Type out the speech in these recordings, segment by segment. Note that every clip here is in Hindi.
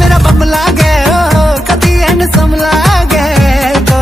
मेरा बमला गए ओ कभी समला गए तो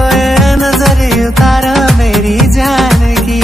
नज़र उतारो मेरी जान की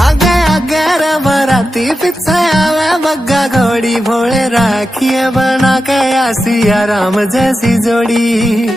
आगे आगे बराती पीछे आवे बग्गा घोड़ी भोले राखिए बना के आसिया राम जैसी जोड़ी।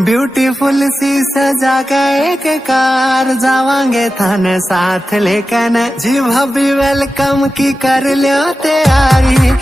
ब्यूटीफुल सी सजा के एक कार जावांगे थाने साथ लेकिन जी भाभी वेलकम की कर लियो तैयारी।